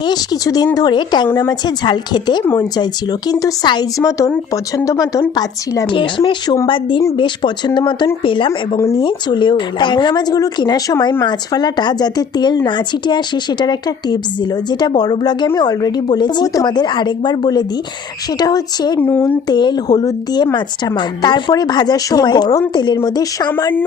বেশ কিছুদিন ধরে ট্যাংরা মাছের ঝাল খেতে মন চাইছিল কিন্তু সাইজ মতন পছন্দ মতন পাচ্ছিলাম শেষমেশ সোমবার দিন বেশ পছন্দ মতন পেলাম এবং নিয়ে চলেও এলাম। ট্যাংরা মাছগুলো কেনার সময় মাছওয়ালাটা যাতে তেল না ছিটে আসে সেটার একটা টিপস দিল যেটা বড় ব্লগে আমি অলরেডি বলেছি। তোমাদের আরেকবার বলে দিই সেটা হচ্ছে নুন তেল হলুদ দিয়ে মাছটা মাখ তারপরে ভাজার সময় গরম তেলের মধ্যে সামান্য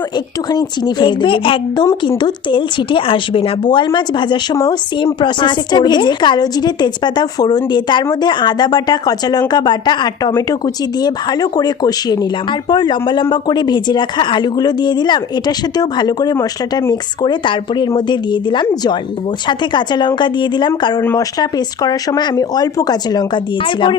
একটুখানি চিনি ফেলবে একদম কিন্তু তেল ছিটে আসবে না। বোয়াল মাছ ভাজার সময়ও সেম প্রসেসে ভেজে কালো জিরে তেজপাতা, ফোড়ন দিয়ে, তার মধ্যে আদা বাটা, কাঁচা লঙ্কা বাটা আর টমেটো কুচি দিয়ে ভালো করে কষিয়ে নিলাম। তারপর লম্বা লম্বা করে ভেজে রাখা আলুগুলো দিয়ে দিলাম। এটার সাথেও ভালো করে মশলাটা মিক্স করে তারপরে এর মধ্যে দিয়ে দিলাম জল। সাথে কাঁচা লঙ্কা দিয়ে দিলাম, কারণ মশলা পেস্ট করার সময় আমি অল্প কাঁচা লঙ্কা দিয়েছিলাম। তারপরে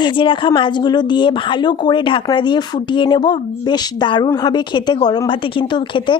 ভেজে রাখা মাছগুলো দিয়ে ভালো করে ঢাকনা দিয়ে ফুটিয়ে নেব। বেশ দারুণ হবে খেতে, গরম ভাতে কিন্তু খেতে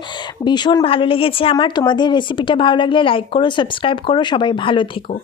ভীষণ ভালো লেগেছে আমার। তোমাদের রেসিপিটা ভালো লাগলে লাইক করো সাবস্ক্রাইব করো, সবাই ভালো থেকো।